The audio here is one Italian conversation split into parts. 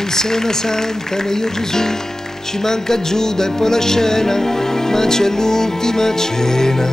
Non sei una santa né io Gesù, ci manca Giuda e poi la scena, ma c'è l'ultima cena.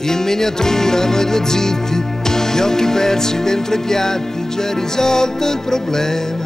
In miniatura noi due zitti, gli occhi persi dentro i piatti, già risolto il problema.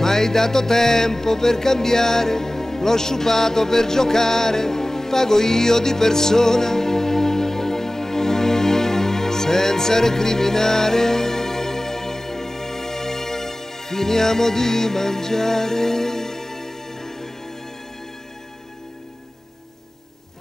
Ma hai dato tempo per cambiare, l'ho sciupato per giocare, pago io di persona, senza recriminare finiamo di mangiare.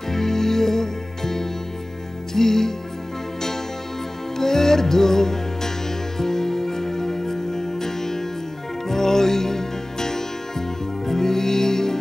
Io ti perdo, poi mi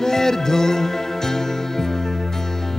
perdo,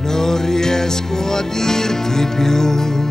non riesco a dirti più.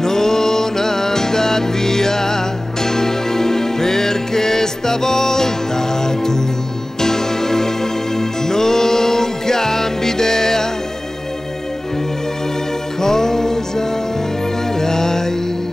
Non andar via perché stavolta tu non cambi idea. Cosa farai?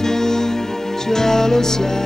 Tu già lo sai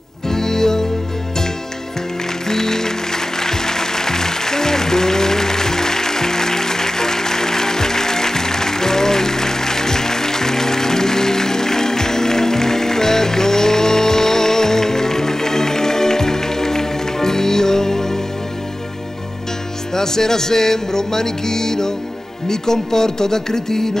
stasera sembro un manichino mi comporto da cretino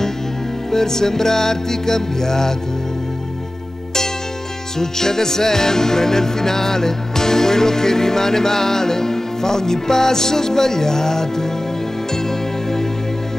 per sembrarti cambiato succede sempre nel finale quello che rimane male fa ogni passo sbagliato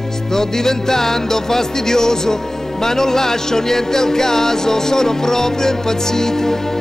Sto diventando fastidioso, ma non lascio niente al caso, sono proprio impazzito.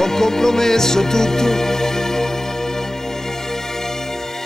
Ho compromesso tutto,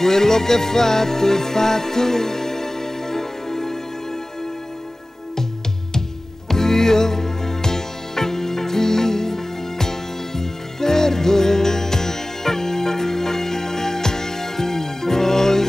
quello che è fatto è fatto. Io ti perdo. Poi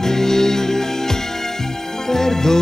mi perdo,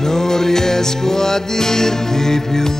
non riesco a dirti più,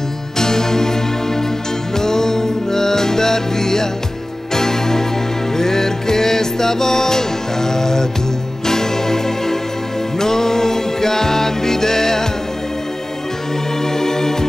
non andar via, perché stavolta tu non cambi idea,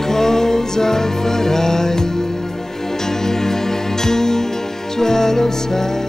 cosa farai, tu già lo sai.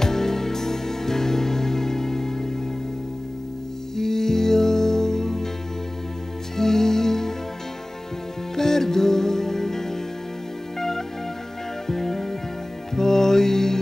Poi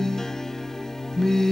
mi